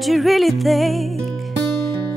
Did you really think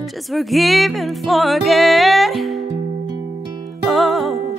just forgive and forget? Oh,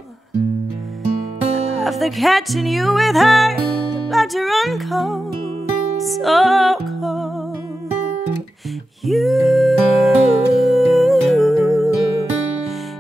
after catching you with her, blood to run cold, so cold. You,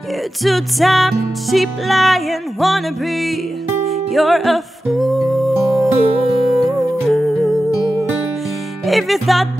you're too time cheap lying, wanna be. You're a fool if you thought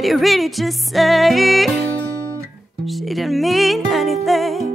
Did you really just say she didn't mean anything?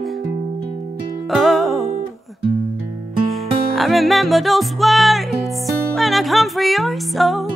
Oh, I remember those words when I come for your soul,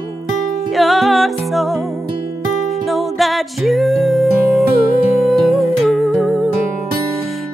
your soul. Know that you,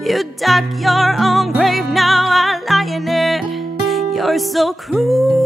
you dug your own grave, now I lie in it. You're so cruel.